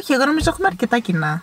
Όχι, εγώ νομίζω έχουμε αρκετά κοινά.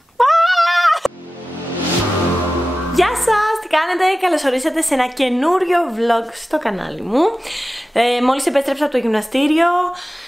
Γεια σας, τι κάνετε, καλώς ορίσατε σε ένα καινούριο vlog στο κανάλι μου ε, Μόλις επέστρεψα από το γυμναστήριο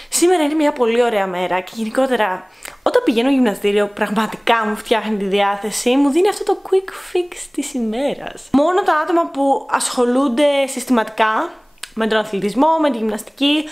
Σήμερα είναι μια πολύ ωραία μέρα και γενικότερα όταν πηγαίνω γυμναστήριο πραγματικά μου φτιάχνει τη διάθεση Μου δίνει αυτό το quick fix της ημέρας Μόνο τα άτομα που ασχολούνται συστηματικά με τον αθλητισμό, με τη γυμναστική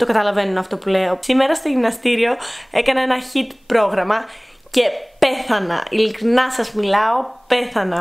το καταλαβαίνουν αυτό που λέω. Σήμερα στο γυμναστήριο έκανα ένα hit πρόγραμμα και πέθανα. Ειλικρινά σας μιλάω, πέθανα.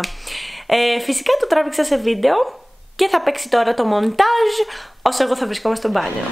Ε, φυσικά το τράβηξα σε βίντεο και θα παίξει τώρα το μοντάζ όσο εγώ θα βρισκόμαι στο μπάνιο.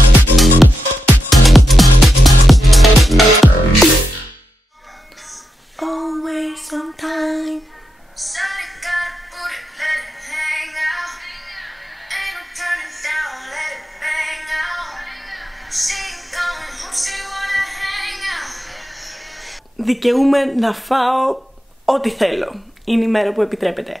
Δικαιούμαι να φάω ό,τι θέλω. Είναι η μέρα που επιτρέπεται.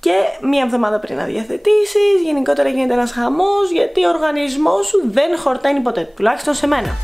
Και μία εβδομάδα πριν να διαθετήσεις, γενικότερα γίνεται ένας χαμός γιατί ο οργανισμός σου δεν χορταίνει ποτέ, τουλάχιστον σε μένα.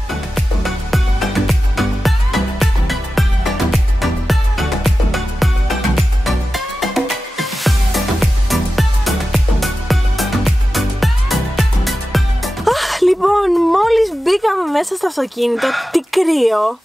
Λοιπόν, μόλις μπήκαμε μέσα στο αυτοκίνητο, τι κρύο,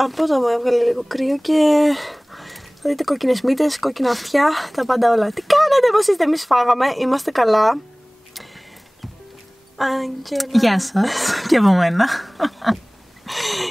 από το μου έβγαλε λίγο κρύο και θα δείτε κόκκινες μύτες, κόκκινα αυτιά, τα πάντα όλα. Τι κάνετε, πώς είστε, εμείς φάγαμε, είμαστε καλά. Άγγελα. Γεια σας και από μένα.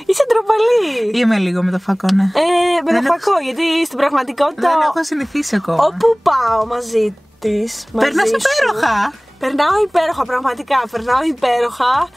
Είσαι ντροπαλή. Είμαι λίγο με το φακό, ναι. Ε, με το φακό, γιατί στην πραγματικότητα. Δεν έχω συνηθίσει ακόμα. Όπου πάω μαζί της. Περνάς υπέροχα. Περνάω υπέροχα, πραγματικά. Περνάω υπέροχα.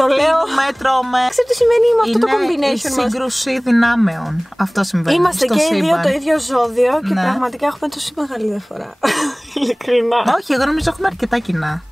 Το λέω. μέτρο με. Ξέρω τι σημαίνει με αυτό το combination μας; σύγκρουση δυνάμεων. Αυτό συμβαίνει. Είμαστε και οι δύο το ίδιο ζώδιο και ναι. πραγματικά έχουμε τόσο μεγάλη διαφορά. Ειλικρινά. Όχι, εγώ νομίζω έχουμε αρκετά κοινά.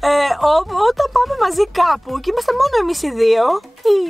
ε, όταν πάμε μαζί κάπου και είμαστε μόνο εμείς οι δύο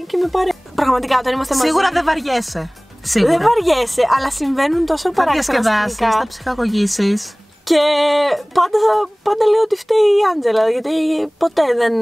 και με πάρε. Πραγματικά όταν είμαστε μαζί. Σίγουρα δεν βαριέσαι. Σίγουρα. Δεν βαριέσαι, αλλά συμβαίνουν τόσο παράξενα. Θα διασκεδάσει, θα ψυχαγωγήσεις. Και πάντα, πάντα λέω ότι φταίει η Άντζελα, γιατί ποτέ δεν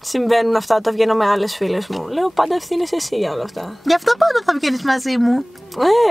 συμβαίνουν αυτά όταν βγαίνω με άλλες φίλες μου. Λέω πάντα ευθύνε εσύ για όλα αυτά. Γι' αυτό πάντα θα βγαίνεις μαζί μου.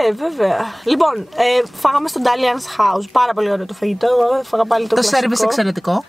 Ε, βέβαια. Λοιπόν, ε, φάγαμε στο Dalian's House. Πάρα πολύ ωραίο το φαγητό. Εγώ φάγα πάλι το Το σερβις εξαιρετικό.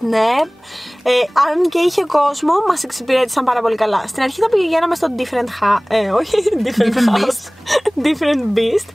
Ναι. Ε, αν και είχε κόσμο, μας εξυπηρέτησαν πάρα πολύ καλά. Στην αρχή θα πηγαίναμε στο Different House. Ε, όχι, Different, different Beast. different Beast.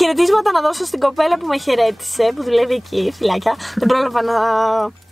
Χαιρετίσματα να δώσω στην κοπέλα που με χαιρέτησε, που δουλεύει εκεί, φυλάκια. δεν πρόλαβα να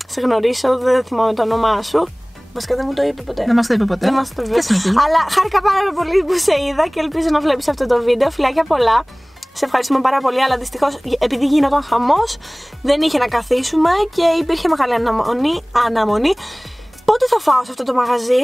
σε γνωρίσω, δεν θυμάμαι το όνομά σου. Βασικά δεν μου το είπε ποτέ. Δεν μας το είπε ποτέ. Δεν μας το είπε. Και συνεχίζουμε. Αλλά χάρηκα πάρα πολύ που σε είδα και ελπίζω να βλέπεις αυτό το βίντεο. Φιλάκια πολλά. Σε ευχαριστούμε πάρα πολύ, αλλά δυστυχώς επειδή γινόταν χαμός, δεν είχε να καθίσουμε και υπήρχε μεγάλη αναμονή. αναμονή. Πότε θα φάω σε αυτό το μαγαζί,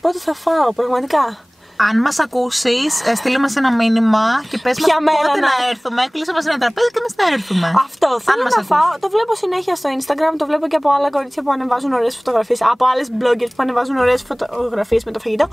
πότε θα φάω, πραγματικά; Αν μας ακούσεις, στείλε μας ένα μήνυμα και πες Ποια μα μέρα πότε να... να- έρθουμε. Κλείσε μας ένα τραπέζι και εμείς θα έρθουμε. Αυτό θέλω μας να ακούς. φάω. Το βλέπω συνέχεια στο Instagram, το βλέπω και από άλλα κορίτσια που ανεβάζουν ωραίες φωτογραφίες, από άλλες bloggers που ανεβάζουν ωραίες φωτογραφίες με το φαγητό.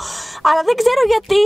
Αλλά δεν ξέρω γιατί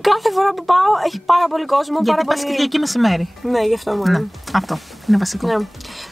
κάθε φορά που πάω έχει πάρα πολύ κόσμο. Γιατί πάρα πας πολύ... Κυριακή μεσημέρι. Ναι, γι' αυτό μόνο. Ναι, αυτό είναι βασικό. Ναι.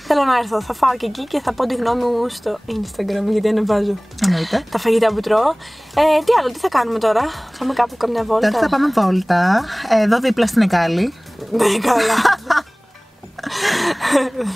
Θέλω να έρθω. Θα φάω και εκεί και θα πω τη γνώμη μου στο Instagram γιατί ανεβάζω Εννοείται. τα φαγητά που τρώω. Ε, τι άλλο, τι θα κάνουμε τώρα; Πάμε κάπου καμιά βόλτα. Τώρα θα πάμε βόλτα. Εδώ δίπλα στην Εκάλη. Ναι, καλά.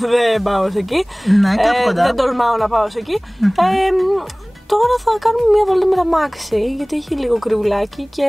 δεν πάω σε εκεί. Ναι, κάπου Ε, κοντά. Δεν τολμάω να πάω σε εκεί. Ε, μ, τώρα θα κάνουμε μια βόλτα με τα μάξι, γιατί έχει λίγο κρυβουλάκι και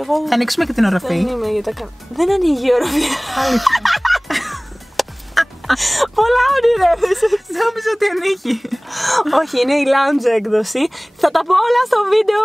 εγώ Θα ανοίξουμε και την δεν οροφή. είμαι για τα κα- Δεν ανοίγει η οροφή. Πολλά ονειρεύεσαι. Νόμιζα ότι ανοίγει. Όχι, είναι η lounge έκδοση. Θα τα πω όλα στο βίντεο.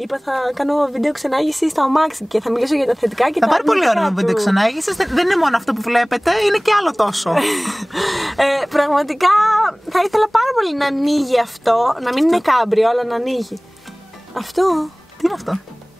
Είπα θα κάνω βίντεο ξενάγηση στο αμάξι και θα μιλήσω για τα θετικά και Θα τα πάρει πολύ αρνητικά ωραίο βίντεο του. ξανάγηση. Δεν είναι μόνο αυτό που βλέπετε, είναι και άλλο τόσο. Ε, πραγματικά θα ήθελα πάρα πολύ να ανοίγει αυτό, να μην είναι κάμπριο, αλλά να ανοίγει. Αυτό Τι είναι αυτό;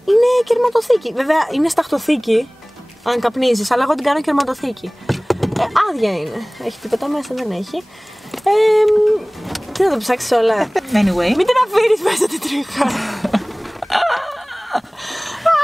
είναι κερματοθήκη. Βέβαια είναι σταχτοθήκη, αν καπνίζεις, αλλά εγώ την κάνω κερματοθήκη. Ε, άδεια είναι. Έχει τίποτα μέσα, δεν έχει. Ε, μ, τι να το ψάξει όλα. Anyway. Μην την αφήνεις μέσα την τρίχα. Α,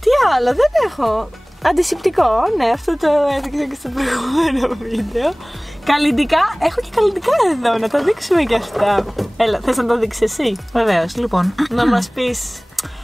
Τι άλλο, δεν έχω. Αντισηπτικό, ναι, αυτό το έδειξα και στο προηγούμενο βίντεο. Καλλιντικά, έχω και καλλιντικά εδώ, να τα δείξουμε κι αυτά. Έλα, θες να τα δείξεις εσύ, Βεβαίως, λοιπόν. να μας πεις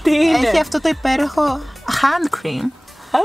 τι είναι; Έχει αυτό το υπέροχο hand cream Α,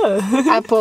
από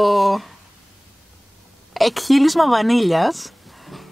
εκχύλισμα βανίλιας.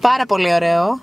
Πάρα πολύ ωραίο.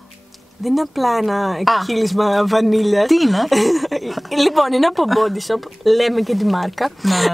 Δεν είναι απλά ένα εκχύλισμα βανίλιας. Τι είναι; λοιπόν, είναι από Body Shop, λέμε και τη μάρκα. ναι, ναι, ναι.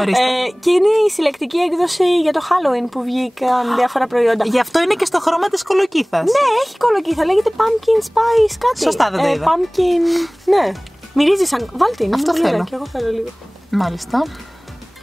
Ορίστε. Ε, και είναι η συλλεκτική έκδοση για το Halloween που βγήκαν διάφορα προϊόντα. Γι' αυτό είναι και στο χρώμα της κολοκύθας. Ναι, έχει κολοκύθα. Λέγεται pumpkin spice κάτι. Σωστά, δεν το Ε, είδα. pumpkin. Ναι. Μυρίζεις σαν. Βάλτε είναι. Αυτό είναι πολύ θέλω. ωραία. Και εγώ θέλω λίγο. Μάλιστα.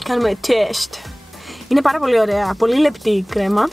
Κάνουμε test. Είναι πάρα πολύ ωραία. Πολύ λεπτή η κρέμα.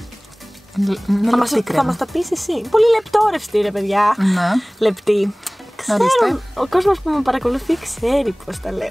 Είναι θα, μας, λεπτή θα μας τα πεις εσύ. Πολύ λεπτόρευστη ρε παιδιά. Ναι. Λεπτή. Ξέρω, Ορίστε. ο κόσμος που με παρακολουθεί ξέρει πώς τα λέω.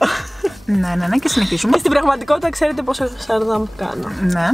Ναι, ναι, ναι, και συνεχίζουμε. Στην πραγματικότητα ξέρετε πόσο σαρδάμ κάνω. Ναι.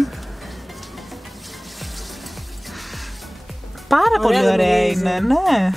Πάρα πολύ δεν ωραία μυρίζει. είναι, ναι.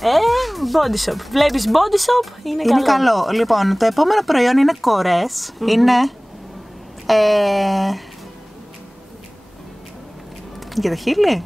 Ε, body shop. Βλέπεις body shop, είναι, Είναι καλό. Λοιπόν, το επόμενο προϊόν είναι κορές. Είναι. Ε, για τα χείλη.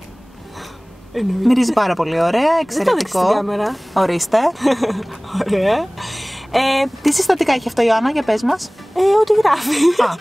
Εννοείται. Μυρίζει πάρα πολύ ωραία, Δεν το δείξεις στην εξαιρετικό. κάμερα. Ορίστε. Ωραία. Ε, Τι συστατικά έχει αυτό, Ιωάννα, για πες μας. ε, ό,τι γράφει. Α.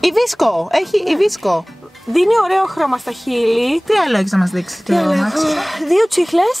Η βίσκο. Έχει η βίσκο. Δίνει ωραίο χρώμα στα χείλη. Τι άλλο έχεις να μας δείξει, Τι το άλλο Μάξ? έχω. Δύο τσίχλες.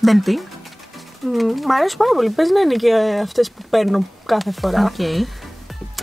Δεν τι. Μ, Μ' αρέσουν πάρα πολύ. Πες να είναι και αυτές που παίρνω κάθε φορά. Οκ.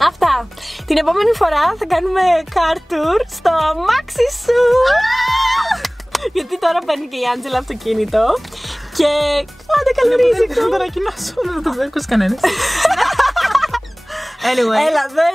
Αυτά. Την επόμενη φορά θα κάνουμε car tour στο αμάξι σου. Γιατί τώρα παίρνει και η Άντζελα αυτοκίνητο. Και άντε καλό Δεν ρίσκο. θα το ανακοινώσω, δεν το δέχω κανένας. Anyway. Έλα, δε.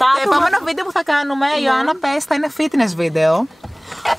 Τα Το άτομα- επόμενο βίντεο που θα κάνουμε, Ιωάννα, πες, θα είναι fitness βίντεο.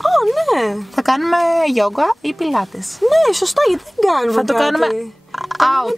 Ω, ναι. Θα κάνουμε yoga ή πιλάτες. Ναι, σωστά, γιατί δεν κάνουμε Θα το κάτι; κάνουμε Είναι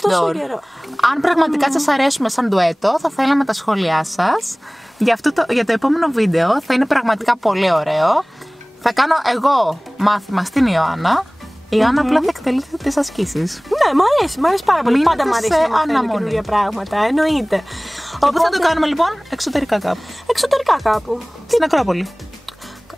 τόσο outdoor. Καιρό. Αν πραγματικά σας αρέσουμε σαν ντουέτο, θα θέλαμε τα σχόλιά σας. Για, αυτό το, για το επόμενο βίντεο θα είναι πραγματικά πολύ ωραίο. Θα κάνω εγώ μάθημα στην Ιωάννα. Η Ιωάννα απλά θα εκτελεί τις ασκήσεις. Ναι, μ' αρέσει, μ' αρέσει πάρα πολύ. Μείνετε Πάντα μ' αρέσει σε να μαθαίνω αναμονή. καινούργια πράγματα, εννοείται. Και πού θα το κάνουμε λοιπόν, εξωτερικά κάπου. Εξωτερικά κάπου. Στην Ακρόπολη.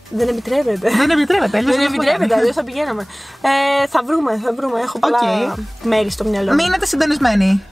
Δεν επιτρέπεται. Δεν επιτρέπεται, αλλιώς Δεν θα το επιτρέπεται, κάνει. αλλιώς θα πηγαίναμε. Ε, θα βρούμε, θα βρούμε. Έχω πολλά Οκ. μέρη στο μυαλό μου. Μείνετε συντονισμένοι.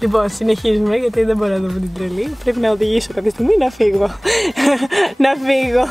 Λοιπόν, συνεχίζουμε γιατί δεν μπορώ να δω την τρελή. Πρέπει να οδηγήσω κάποια στιγμή να φύγω. να φύγω.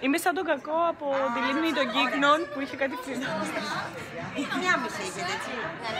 Είμαι σαν τον κακό από τη λίμνη των Κύκνων που είχε κάτι φυσικό.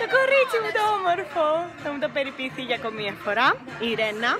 Το κορίτσι μου το όμορφο θα μου το περιποιηθεί για ακόμη μια φορά. Η Ρένα.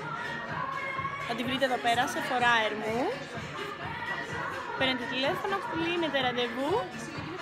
Θα τη βρείτε εδώ πέρα σε φορά ερμού. παίρνετε τηλέφωνο, λύνετε ραντεβού.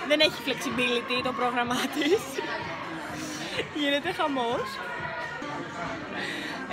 Δεν έχει flexibility το πρόγραμμά της. Γίνεται χαμός.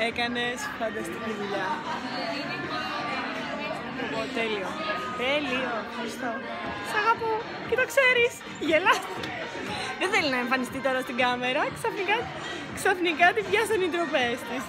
Έκανες φανταστική δουλειά. Εγώ, τέλειο. Τέλειο. Ευχαριστώ. Σ' αγαπώ. Και το ξέρεις. Γελάς. Δεν θέλει να εμφανιστεί τώρα στην κάμερα. Ξαφνικά, ξαφνικά τη πιάσαν οι τροπές της.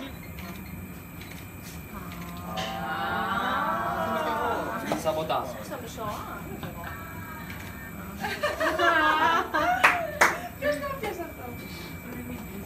Σαμποτάζ.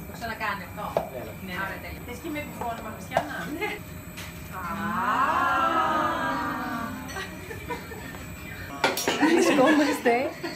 Το ξανακάνει αυτό. Ναι, άρα τέλεια. Θες και με επιφώνημα, Χριστιανά; Ναι. Βρισκόμαστε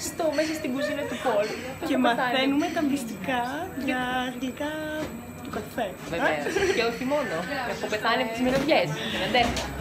στο, μέσα στην κουζίνα του Πολ και μαθαίνουμε τα μυστικά για γλυκά του καφέ. Βέβαια. και όχι μόνο. Έχω πεθάνει από τις μυρωδιές. Δεν αντέχω.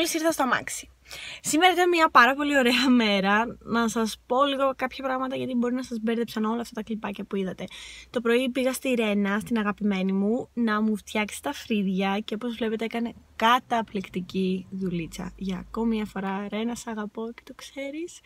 Λοιπόν, μόλις ήρθα στο αμάξι. Σήμερα ήταν μια πάρα πολύ ωραία μέρα. Να σας πω λίγο κάποια πράγματα γιατί μπορεί να σας μπέρδεψαν όλα αυτά τα κλιπάκια που είδατε. Το πρωί πήγα στη Ρένα, στην αγαπημένη μου, να μου φτιάξει τα φρύδια και όπως βλέπετε έκανε καταπληκτική δουλίτσα. Για ακόμη μια φορά, Ρένα, σ' αγαπώ και το ξέρεις.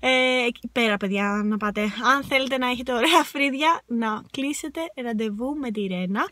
Ε, εκεί πέρα, παιδιά, να πάτε. Αν θέλετε να έχετε ωραία φρύδια, να κλείσετε ραντεβού με τη Ρένα.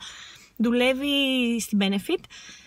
Δουλεύει στην Benefit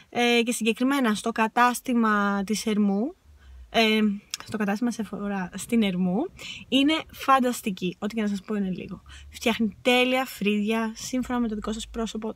ε, και συγκεκριμένα στο κατάστημα της Ερμού, ε, στο κατάστημα Σεφορά στην Ερμού, είναι φανταστική. Ό,τι και να σας πω είναι λίγο. Φτιάχνει τέλεια φρύδια, σύμφωνα με το δικό σας πρόσωπο.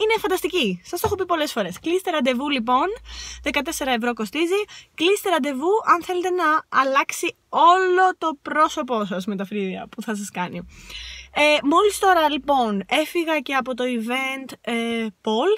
Είναι φανταστική. Σας το έχω πει πολλές φορές. Κλείστε ραντεβού λοιπόν. 14 ευρώ κοστίζει. Κλείστε ραντεβού αν θέλετε να αλλάξει όλο το πρόσωπό σας με τα φρύδια που θα σας κάνει. Ε, μόλις τώρα λοιπόν έφυγα και από το event ε, Paul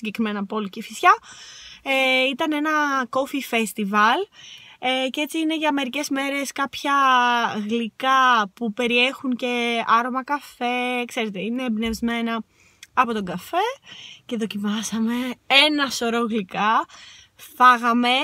συγκεκριμένα πόλη και φυσιά. Ε, ήταν ένα coffee festival ε, και έτσι είναι για μερικές μέρες κάποια γλυκά που περιέχουν και άρωμα καφέ, ξέρετε, είναι εμπνευσμένα από τον καφέ. Και δοκιμάσαμε ένα σωρό γλυκά, φάγαμε,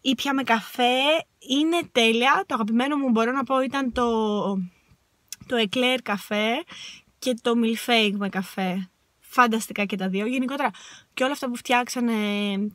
ήπιαμε καφέ, είναι τέλεια, το αγαπημένο μου μπορώ να πω ήταν το, το eclair καφέ και το milkshake με καφέ φανταστικά και τα δύο. Γενικότερα και όλα αυτά που φτιάξανε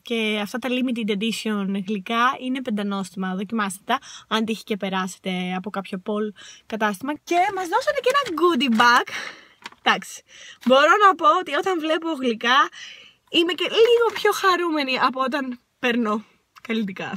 και αυτά τα limited edition γλυκά είναι πεντανόστιμα. Δοκιμάστε τα αν τύχει και περάσετε από κάποιο poll κατάστημα. Και μας δώσανε και ένα goodie bag. Εντάξει, μπορώ να πω ότι όταν βλέπω γλυκά είμαι και λίγο πιο χαρούμενη από όταν παίρνω καλλιτικά.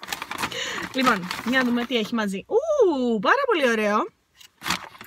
λοιπόν, για να δούμε τι έχει μαζί. Ου, πάρα πολύ ωραίο.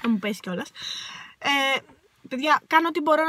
Θα μου πέσει κιόλας. Ε, Παιδιά, κάνω ό,τι μπορώ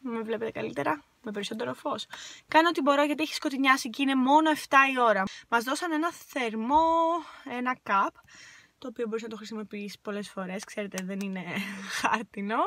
να με βλέπετε καλύτερα, με περισσότερο φως. Κάνω ό,τι μπορώ γιατί έχει σκοτεινιάσει και είναι μόνο 7 η ώρα. Μας δώσαν ένα θερμό, ένα καπ, το οποίο μπορείς να το χρησιμοποιήσεις πολλές φορές. Ξέρετε, δεν είναι χάρτινο.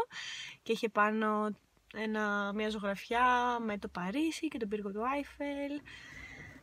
Και έχει πάνω ένα, μια ζωγραφιά με το Παρίσι και τον πύργο του Άιφελ.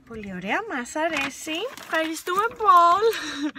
Πολύ ωραία, μας αρέσει. Ευχαριστούμε Πολ.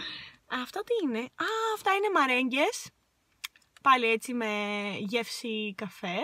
Αυτό τι είναι; Α, αυτά είναι μαρέγγες πάλι έτσι με γεύση καφέ.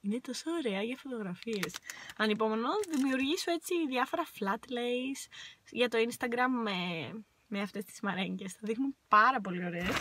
Είναι τόσο ωραία για φωτογραφίες. Ανυπομονώ να δημιουργήσω έτσι διάφορα flat lays για το Instagram με, με αυτές τις μαρέγγες. Θα δείχνουν πάρα πολύ ωραίες.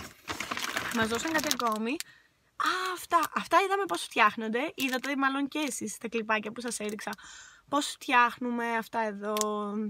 Μας δώσαν κάτι ακόμη. Α, αυτά. Αυτά είδαμε πώς φτιάχνονται. Είδατε μάλλον και εσείς τα κλιπάκια που σας έδειξα. Πώς φτιάχνουμε αυτά εδώ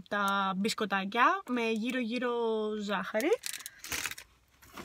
τα μπισκοτάκια με γύρω γύρω ζάχαρη.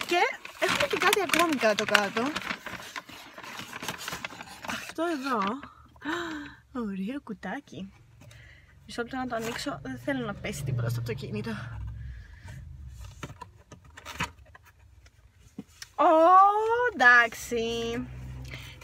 Και έχουμε και κάτι ακόμη κάτω κάτω. Αυτό εδώ. Ωραίο κουτάκι. Μισό λεπτό να το ανοίξω. Δεν θέλω να πέσει τίποτα στο αυτοκίνητο. Ω, εντάξει.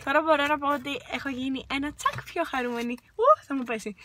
Τώρα μπορώ να πω ότι έχω γίνει ένα τσακ πιο χαρούμενη. Ου, θα μου πέσει.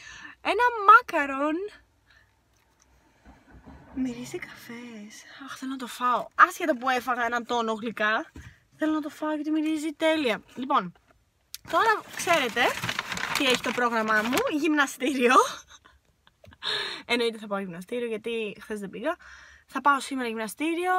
Ένα μάκαρον Μυρίζει καφές. Αχ, θέλω να το φάω. Άσχετα που έφαγα έναν τόνο γλυκά, θέλω να το φάω γιατί μυρίζει τέλεια. Λοιπόν, τώρα ξέρετε τι έχει το πρόγραμμά μου. Γυμναστήριο. Εννοείται θα πάω γυμναστήριο γιατί χθες δεν πήγα. Θα πάω σήμερα γυμναστήριο.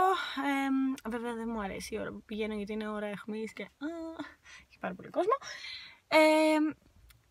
Ε, βέβαια δεν μου αρέσει η ώρα που πηγαίνω γιατί είναι ώρα αιχμής και... Α, έχει πάρα πολύ κόσμο. Ε,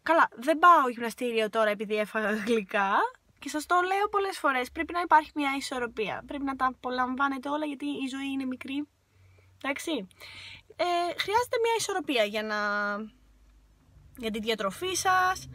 καλά, δεν πάω γυμναστήριο τώρα επειδή έφαγα γλυκά. Και σας το λέω πολλές φορές, πρέπει να υπάρχει μια ισορροπία. Πρέπει να τα απολαμβάνετε όλα γιατί η ζωή είναι μικρή. Εντάξει. Ε, χρειάζεται μια ισορροπία για να... για τη διατροφή σας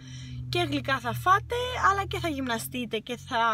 και γλυκά θα φάτε, αλλά και θα γυμναστείτε και θα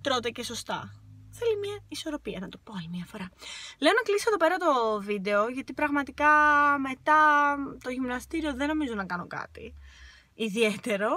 τρώτε και σωστά. Θέλει μια ισορροπία, να το πω άλλη μια φορά. Λέω να κλείσω εδώ πέρα το βίντεο, γιατί πραγματικά μετά το γυμναστήριο δεν νομίζω να κάνω κάτι ιδιαίτερο.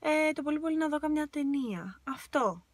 Ε, το πολύ πολύ να δω καμιά ταινία. Αυτό.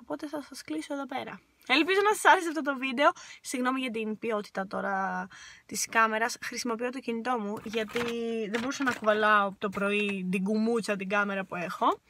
Οπότε θα σας κλείσω εδώ πέρα. Ελπίζω να σας άρεσε αυτό το βίντεο. Συγγνώμη για την ποιότητα τώρα της κάμερας. Χρησιμοποιώ το κινητό μου γιατί δεν μπορούσα να κουβαλάω το πρωί την κουμούτσα την κάμερα που έχω.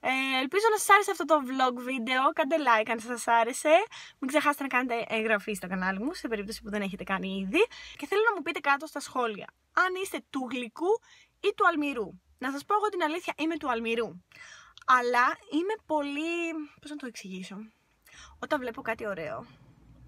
Ε, ελπίζω να σας άρεσε αυτό το vlog βίντεο. Κάντε like αν σας άρεσε. Μην ξεχάσετε να κάνετε εγγραφή στο κανάλι μου σε περίπτωση που δεν έχετε κάνει ήδη. Και θέλω να μου πείτε κάτω στα σχόλια αν είστε του γλυκού ή του αλμυρού. Να σας πω εγώ την αλήθεια, είμαι του αλμυρού. Αλλά είμαι πολύ... πώς να το εξηγήσω. Όταν βλέπω κάτι ωραίο,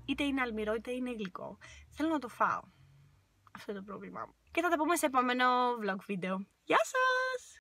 είτε είναι αλμυρό είτε είναι γλυκό, θέλω να το φάω. Αυτό είναι το πρόβλημά μου. Και θα τα πούμε σε επόμενο vlog βίντεο. Γεια σας!